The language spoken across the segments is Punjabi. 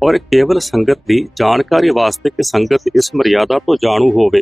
ਔਰ ਕੇਵਲ ਸੰਗਤ ਦੀ ਜਾਣਕਾਰੀ ਵਾਸਤੇ ਕਿ ਸੰਗਤ ਇਸ ਮਰਿਆਦਾ ਤੋਂ ਜਾਣੂ ਹੋਵੇ,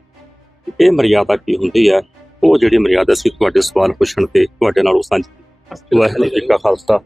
ਇਹ ਮਰਿਆਦਾ ਕੀ ਹੁੰਦੀ ਹੈ? ਉਹ ਜਿਹੜੀ ਮਰਿਆਦਾ ਸੀ ਤੁਹਾਡੇ ਸਵਾਲ ਪੁੱਛਣ ਤੇ ਤੁਹਾਡੇ ਨਾਲ ਉਹ ਸਾਂਝੀ ਵਾਹਿਗੁਰੂ ਜੀ ਕਾ ਖਾਲਸਾ।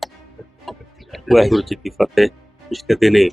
ਵਾਹਿਗੁਰੂ ਜੀ ਕੀ ਫਤਿਹ। ਪਿਛਲੇ ਦਿਨੇ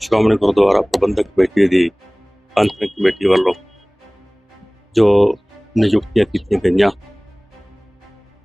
ਸ਼੍ਰੋਮਣੀ ਗੁਰਦੁਆਰਾ ਪ੍ਰਬੰਧਕ ਕਮੇਟੀ ਦੀ ਅੰਤਰਿਮ ਕਮੇਟੀ ਵੱਲੋਂ ਜੋ ਨਿਯੁਕਤੀਆਂ ਕੀਤੀਆਂ ਗਈਆਂ,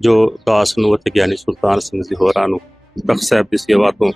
ਜੋ ਦਾਸ ਨੂੰ ਅਤੇ ਗਿਆਨੀ ਸੁਲਤਾਨ ਸਿੰਘ ਜੀ ਹੋਰਾਂ ਨੂੰ ਤਖਤ ਸਾਹਿਬ ਦੀ ਸੇਵਾ ਤੋਂ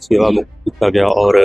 ਸੇਵਾ ਮੁਕਤ ਕੀਤਾ ਗਿਆ ਔਰ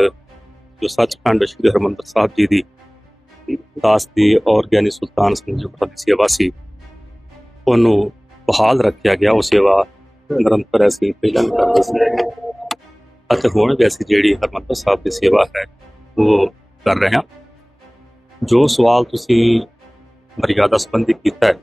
ਜੋ ਸੱਚਖੰਡ ਸ੍ਰੀ ਹਰਿਮੰਦਰ ਸਾਹਿਬ ਜੀ ਦੀ ਦਾਸ ਦੀ ਔਰ ਗਿਆਨੀ ਸੁਲਤਾਨ ਸਿੰਘ ਜੀ ਹੋਰਾਂ ਦੀ ਸੇਵਾ ਸੀ, ਉਹਨੂੰ ਬਹਾਲ ਰੱਖਿਆ ਗਿਆ, ਉਹ ਸੇਵਾ ਨਿਰੰਤਰ ਅਸੀਂ ਪਹਿਲਾਂ ਕਰਦੇ ਸੀ। ਅਤੇ ਹੁਣ ਵੀ ਅਸੀਂ ਜਿਹੜੀ ਹਰਿਮੰਦਰ ਸਾਹਿਬ ਦੀ ਸੇਵਾ ਹੈ, ਉਹ ਕਰ ਰਹੇ ਹਾਂ। ਜੋ ਸਵਾਲ ਤੁਸੀਂ ਮਰਿਆਦਾ ਸੰਬੰਧੀ ਕੀਤਾ ਹੈ,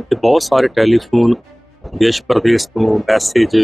ਤੇ ਬਹੁਤ ਸਾਰੇ ਟੈਲੀਫੋਨ ਦੇਸ਼ ਪ੍ਰਦੇਸ਼ ਤੋਂ ਮੈਸੇਜ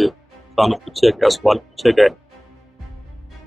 ਤੁਹਾਨੂੰ ਪੁੱਛਿਆ ਗਿਆ, ਸਵਾਲ ਪੁੱਛੇ ਗਏ।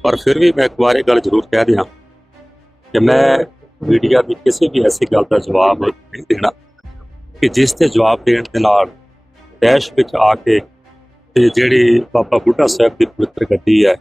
ਪਰ ਫਿਰ ਵੀ ਮੈਂ ਇੱਕ ਵਾਰ ਇਹ ਗੱਲ ਜ਼ਰੂਰ ਕਹਿ ਦਿਆਂ ਕਿ ਮੈਂ ਮੀਡੀਆ ਦੀ ਕਿਸੇ ਵੀ ਐਸੀ ਗੱਲ ਦਾ ਜਵਾਬ ਨਹੀਂ ਦੇਣਾ ਕਿ ਜਿਸ ਤੇ ਜਵਾਬ ਦੇਣ ਦੇ ਨਾਲ ਦੇਸ਼ ਵਿੱਚ ਆ ਕੇ ਤੇ ਜਿਹੜੀ ਬਾਬਾ ਬੁੱਢਾ ਸਾਹਿਬ ਦੀ ਪਵਿੱਤਰ ਗੱਡੀ ਹੈ,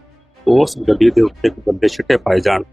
ਉਸ ਗੱਡੀ ਦੇ ਉੱਤੇ ਕੋਈ ਬੰਦੇ ਛਿੱਟੇ ਪਾਏ ਜਾਣ,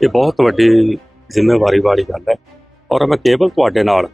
ਇਹ ਬਹੁਤ ਵੱਡੀ ਜ਼ਿੰਮੇਵਾਰੀ ਵਾਲੀ ਗੱਲ ਹੈ। ਔਰ ਮੈਂ ਕੇਵਲ ਤੁਹਾਡੇ ਨਾਲ,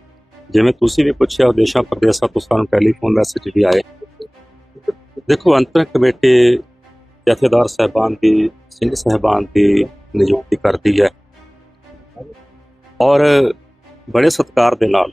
ਜਿਵੇਂ ਤੁਸੀਂ ਵੀ ਪੁੱਛਿਆ, ਦੇਸ਼ਾਂ, ਪ੍ਰਦੇਸ਼ਾਂ ਤੋਂ ਸਾਨੂੰ ਟੈਲੀਫੋਨ ਮੈਸੇਜ ਵੀ ਆਏ। ਦੇਖੋ ਅੰਤਰ ਕਮੇਟੀ ਜਥੇਦਾਰ ਸਾਹਿਬਾਨ ਦੀ, ਸਿੰਘ ਸਾਹਿਬਾਨ ਦੀ ਨਿਯੁਕਤੀ ਕਰਦੀ ਹੈ। ਔਰ ਬੜੇ ਸਤਿਕਾਰ ਦੇ ਨਾਲ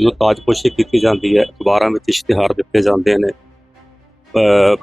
ਜੋ ਤਾਜਪੋਸ਼ੀ ਕੀਤੀ ਜਾਂਦੀ ਹੈ, ਅਖਬਾਰਾਂ ਵਿੱਚ ਇਸ਼ਤਿਹਾਰ ਦਿੱਤੇ ਜਾਂਦੇ ਨੇ।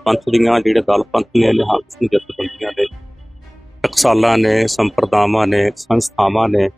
ਪੰਥ ਦੀਆਂ ਜਿਹੜੇ ਦਲ ਪੰਥ ਨੇ ਹਾਕਸ ਨੇ ਜਥੇਬੰਦੀਆਂ ਨੇ, ਟਕਸਾਲਾਂ ਨੇ, ਸੰਪਰਦਾਵਾਂ ਨੇ, ਸੰਸਥਾਵਾਂ ਨੇ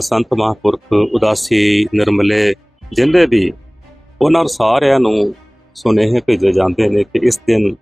ਸੰਤ ਮਹਾਂਪੁਰਖ, ਉਦਾਸੀ, ਨਿਰਮਲੇ ਜਿੰਦੇ ਵੀ, ਉਹਨਾਂ ਸਾਰਿਆਂ ਨੂੰ ਸੁਨੇਹੇ ਭੇਜੇ ਜਾਂਦੇ ਨੇ ਕਿ ਇਸ ਦਿਨ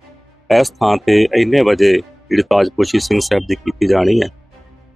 ਇਸ ਥਾਂ ਤੇ ਇੰਨੇ ਵਜੇ ਜਿਹੜੀ ਤਾਜਪੋਸ਼ੀ ਸਿੰਘ ਸਾਹਿਬ ਦੀ ਕੀਤੀ ਜਾਣੀ ਹੈ।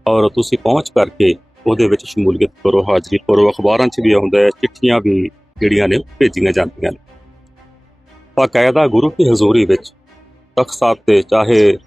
ਔਰ ਤੁਸੀਂ ਪਹੁੰਚ ਕਰਕੇ ਉਹਦੇ ਵਿੱਚ ਸ਼ਮੂਲੀਅਤ ਕਰੋ, ਹਾਜ਼ਰੀ ਕਰੋ ਅਖਬਾਰਾਂ 'ਚ ਵੀ ਆਉਂਦਾ ਹੈ, ਚਿੱਠੀਆਂ ਵੀ ਜਿਹੜੀਆਂ ਨੇ ਭੇਜੀਆਂ ਜਾਂਦੀਆਂ ਨੇ। ਬਾਕਾਇਦਾ ਗੁਰੂ ਕੀ ਹਜ਼ੂਰੀ ਵਿੱਚ ਤਖਤ ਸਾਹਿਬ ਤੇ ਚਾਹੇ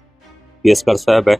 ਕੇਸਗੜ੍ਹ ਸਾਹਿਬ ਹੈ,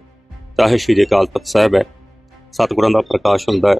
ਚਾਹੇ ਸ਼੍ਰੀ ਅਕਾਲ ਤਖਤ ਸਾਹਿਬ ਹੈ, ਸਤਿਗੁਰਾਂ ਦਾ ਪ੍ਰਕਾਸ਼ ਹੁੰਦਾ ਹੈ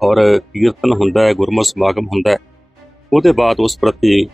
ਔਰ ਕੀਰਤਨ ਹੁੰਦਾ ਹੈ ਗੁਰਮਤਿ ਸਮਾਗਮ ਹੁੰਦਾ ਹੈ, ਉਹਦੇ ਬਾਅਦ ਉਸ ਪ੍ਰਤੀ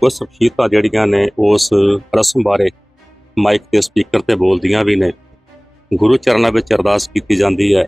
ਕੁਝ ਸ਼ਖਸੀਅਤਾਂ ਜਿਹੜੀਆਂ ਨੇ ਉਸ ਰਸਮ ਬਾਰੇ ਮਾਈਕ ਤੇ ਸਪੀਕਰ ਤੇ ਬੋਲਦੀਆਂ ਵੀ ਨੇ। ਗੁਰੂ ਚਰਨਾਂ ਵਿੱਚ ਅਰਦਾਸ ਕੀਤੀ ਜਾਂਦੀ ਹੈ,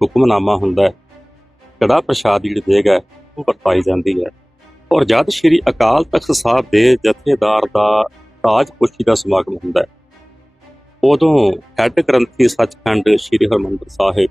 ਹੁਕਮਨਾਮਾ ਹੁੰਦਾ ਹੈ। ਕੜਾ ਪ੍ਰਸ਼ਾਦ ਜਿਹੜੀ ਦੇਗ ਹੈ, ਉਹ ਵਰਤਾਈ ਜਾਂਦੀ ਹੈ। ਔਰ ਜਦ ਸ਼੍ਰੀ ਅਕਾਲ ਤਖਤ ਸਾਹਿਬ ਦੇ ਜਥੇਦਾਰ ਦਾ ਤਾਜਪੋਸ਼ੀ ਦਾ ਸਮਾਗਮ ਹੁੰਦਾ ਹੈ, ਉਦੋਂ ਹੈੱਡ ਗ੍ਰੰਥੀ ਸੱਚਖੰਡ ਸ਼੍ਰੀ ਹਰਮੰਦਰ ਸਾਹਿਬ,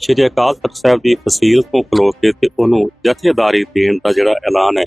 ਸ਼੍ਰੀ ਅਕਾਲ ਤਖਤ ਸਾਹਿਬ ਦੀ ਫਸੀਲ ਤੋਂ ਖਲੋ ਕੇ ਤੇ ਉਹਨੂੰ ਜਥੇਦਾਰੀ ਦੇਣ ਦਾ ਜਿਹੜਾ ਐਲਾਨ ਹੈ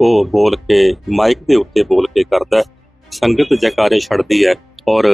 ਉਹ ਬੋਲ ਕੇ ਮਾਈਕ ਦੇ ਉੱਤੇ ਬੋਲ ਕੇ ਕਰਦਾ ਹੈ। ਸੰਗਤ ਜੈਕਾਰੇ ਛੱਡਦੀ ਹੈ ਔਰ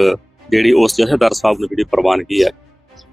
ਜਿਹੜੀ ਉਸ ਜਥੇਦਾਰ ਸਾਹਿਬ ਨੂੰ ਜਿਹੜੀ ਪ੍ਰਵਾਨਗੀ ਹੈ,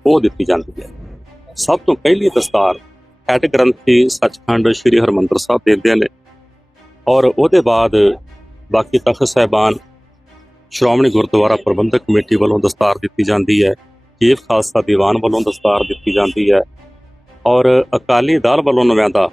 ਉਹ ਦਿੱਤੀ ਜਾਂਦੀ ਹੈ। ਸਭ ਤੋਂ ਪਹਿਲੀ ਦਸਤਾਰ ਹੈੱਡ ਗ੍ਰੰਥੀ ਸੱਚਖੰਡ ਸ੍ਰੀ ਹਰਮੰਦਰ ਸਾਹਿਬ ਦਿੰਦੇ ਨੇ ਔਰ ਉਹਦੇ ਬਾਅਦ ਬਾਕੀ ਤਖਤ ਸਾਹਿਬਾਨ, ਸ਼੍ਰੋਮਣੀ ਗੁਰਦੁਆਰਾ ਪ੍ਰਬੰਧਕ ਕਮੇਟੀ ਵੱਲੋਂ ਦਸਤਾਰ ਦਿੱਤੀ ਜਾਂਦੀ ਹੈ ਚੀਫ ਖਾਲਸਾ ਦੀਵਾਨ ਵੱਲੋਂ ਦਸਤਾਰ ਦਿੱਤੀ ਜਾਂਦੀ ਹੈ ਔਰ ਅਕਾਲੀ ਦਲ ਵੱਲੋਂ ਨਵਿਆਂਦਾ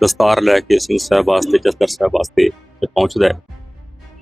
ਦਸਤਾਰ ਲੈ ਕੇ ਸਿੰਘ ਸਾਹਿਬ ਵਾਸਤੇ ਜਸਦਰ ਸਾਹਿਬ ਵਾਸਤੇ ਪਹੁੰਚਦਾ ਹੈ।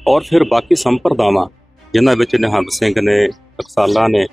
ਔਰ ਫਿਰ ਬਾਕੀ ਸੰਪਰਦਾਵਾਂ ਜਿਨ੍ਹਾਂ ਵਿੱਚ ਨਿਹੰਗ ਸਿੰਘ ਨੇ ਟਕਸਾਲਾ ਨੇ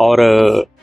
ਔਰ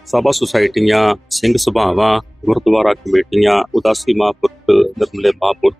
ਸਭਾ ਸੁਸਾਇਟੀਆਂ ਸਿੰਘ ਸਭਾਵਾਂ ਗੁਰਦੁਆਰਾ ਕਮੇਟੀਆਂ ਉਦਾਸੀ ਮਹਾਂਪੁਰਖ ਨਿਰਮਲੇ ਮਹਾਂਪੁਰਖ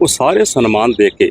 ਉਹ ਸਾਰੇ ਸਨਮਾਨ ਦੇ ਕੇ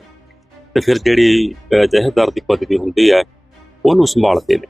ਤੇ ਫਿਰ ਜਿਹੜੀ ਅਹ, ਦੀ ਪਦਵੀ ਹੁੰਦੀ ਹੈ ਉਹਨੂੰ ਸੰਭਾਲਦੇ ਨੇ।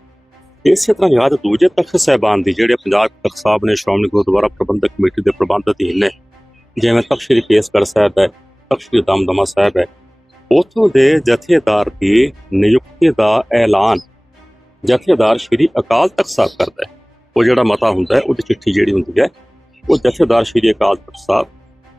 ਇਸੇ ਤਰ੍ਹਾਂ ਯਾਦ ਦੂਜੇ ਤਖਤ ਸਾਹਿਬਾਨ ਦੀ ਜਿਹੜੇ ਪੰਜਾਬ ਤਖਤ ਸਾਹਿਬ ਨੇ ਸ਼੍ਰੋਮਣੀ ਗੁਰਦੁਆਰਾ ਪ੍ਰਬੰਧਕ ਕਮੇਟੀ ਦੇ ਪ੍ਰਬੰਧ ਅਧੀਨ ਨੇ ਜਿਵੇਂ ਤਖਤ ਸ੍ਰੀ ਕੇਸਗੜ੍ਹ ਸਾਹਿਬ ਹੈ, ਤਖਤ ਸ੍ਰੀ ਦਮਦਮਾ ਸਾਹਿਬ ਹੈ, ਉਥੋਂ ਦੇ ਜਥੇਦਾਰ ਦੀ ਨਿਯੁਕਤੀ ਦਾ ਐਲਾਨ ਜਥੇਦਾਰ ਸ੍ਰੀ ਅਕਾਲ ਤਖਤ ਸਾਹਿਬ ਕਰਦਾ ਹੈ। ਉਹ ਜਿਹੜਾ ਮਤਾ ਹੁੰਦਾ ਹੈ, ਉਹਦੀ ਚਿੱਠੀ ਜਿਹੜੀ ਹੁੰਦੀ ਹੈ, ਉਹ ਜਥੇਦਾਰ ਸ਼੍ਰੀ ਅਕਾਲ ਤਖਤ ਸਾਹਿਬ,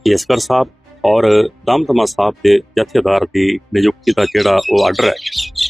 ਕੇਸਗੜ੍ਹ ਸਾਹਿਬ ਔਰ ਦਮਦਮਾ ਸਾਹਿਬ ਦੇ ਜਥੇਦਾਰ ਦੀ ਨਿਯੁਕਤੀ ਦਾ ਜਿਹੜਾ ਉਹ ਆਰਡਰ ਹੈ,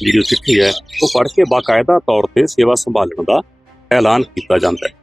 ਜਿਹੜੀ ਉਹ ਚਿੱਠੀ ਹੈ, ਉਹ ਪੜ੍ਹ ਕੇ ਬਾਕਾਇਦਾ ਤੌਰ ਤੇ ਸੇਵਾ ਸੰਭਾਲਣ ਦਾ ਐਲਾਨ ਕੀਤਾ ਜਾਂਦਾ ਹੈ।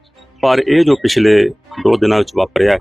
ਪਰ ਇਹ ਜੋ ਪਿਛਲੇ 2 ਦਿਨਾਂ ਵਿੱਚ ਵਾਪਰਿਆ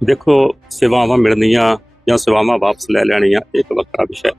ਦੇਖੋ, ਸੇਵਾਵਾਂ ਮਿਲਣੀਆਂ ਜਾਂ ਸੇਵਾਵਾਂ ਵਾਪਸ ਲੈ ਲੈਣੀਆਂ, ਇਹ ਇੱਕ ਵੱਖਰਾ ਵਿਸ਼ਾ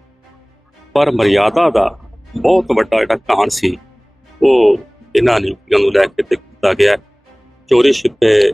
ਪਰ ਮਰਿਆਦਾ ਦਾ ਬਹੁਤ ਵੱਡਾ ਜਿਹੜਾ ਕਾਰਨ ਸੀ, ਉਹ ਇਹਨਾਂ ਨਿਯੁਕਤੀਆਂ ਨੂੰ ਲੈ ਕੇ ਤੇ ਕੀਤਾ ਗਿਆ ਚੋਰੀ ਛਿਪੇ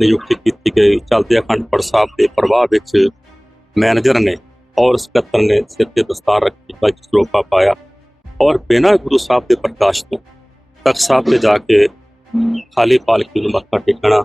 ਨਿਯੁਕਤੀ ਕੀਤੀ ਗਈ, ਚਲਦੇ ਅਖੰਡ ਸਾਹਿਬ ਦੇ ਪ੍ਰਵਾਹ ਵਿੱਚ ਮੈਨੇਜਰ ਨੇ ਔਰ ਸਕੱਤਰ ਨੇ ਸਿਰ ਤੇ ਦਸਤਾਰ ਰੱਖੀ ਬਾਕੀ ਸਰੋਪਾ ਪਾਇਆ ਔਰ ਬਿਨਾਂ ਗੁਰੂ ਸਾਹਿਬ ਦੇ ਪ੍ਰਕਾਸ਼ ਤੋਂ ਤਖਤ ਸਾਹਿਬ ਤੇ ਜਾ ਕੇ ਖਾਲੀ ਪਾਲਕੀ ਨੂੰ ਮੱਥਾ ਟੇਕਣਾ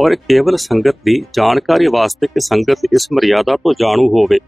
ਔਰ ਕੇਵਲ ਸੰਗਤ ਦੀ ਜਾਣਕਾਰੀ ਵਾਸਤੇ ਕਿ ਸੰਗਤ ਇਸ ਮਰਿਆਦਾ ਤੋਂ ਜਾਣੂ ਹੋਵੇ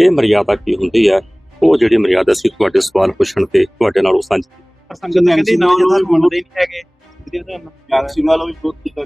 ਇਹ ਮਰਿਆਦਾ ਕੀ ਹੁੰਦੀ ਹੈ ਉਹ ਜਿਹੜੀ ਮਰਿਆਦਾ ਸੀ ਤੁਹਾਡੇ ਸਵਾਲ ਪੁੱਛਣ ਤੇ ਤੁਹਾਡੇ ਨਾਲ ਉਹ ਸਾਂਝੀ। ਸੰਗਤ ਕਹਿੰਦੀ ਨਾ ਉਹਨਾਂ ਨੂੰ ਮੰਨਦੇ ਨਹੀਂ ਹੈਗੇ।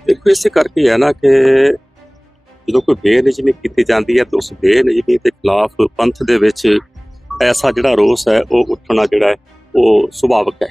ਦੇਖੋ ਇਸੇ ਕਰਕੇ ਹੈ ਨਾ ਕਿ ਜਦੋਂ ਕੋਈ ਬੇਨਿਜਮੀ ਕੀਤੀ ਜਾਂਦੀ ਹੈ ਤਾਂ ਉਸ ਬੇਨਿਜਮੀ ਦੇ ਖਿਲਾਫ ਪੰਥ ਦੇ ਵਿੱਚ ਐਸਾ ਜਿਹੜਾ ਰੋਸ ਹੈ ਉਹ ਉੱਠਣਾ ਜਿਹੜਾ ਹੈ ਉਹ ਸੁਭਾਵਕ ਹੈ